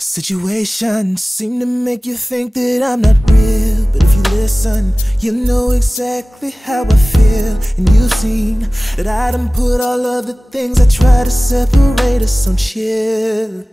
Situations seem to make you think that I'm not real. But if you listen, you know exactly how I feel. And you've seen that I done put all of the things I try to separate us on chill.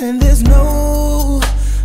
And there's no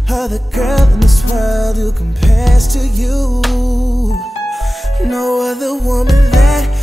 other girl in this world who compares to you. No other woman that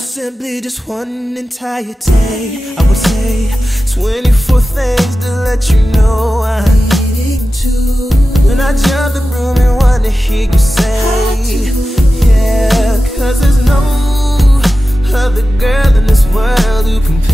simply just one entire day. I would say 24 things to let you know I'm needing to. When I jump the room and want to hear you say, Yeah, cause there's no other girl in this world who can.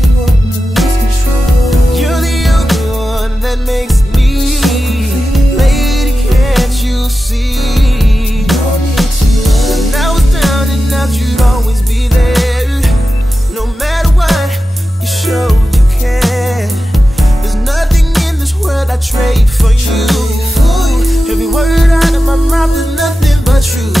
for you. Every word out of my mouth is nothing but truth.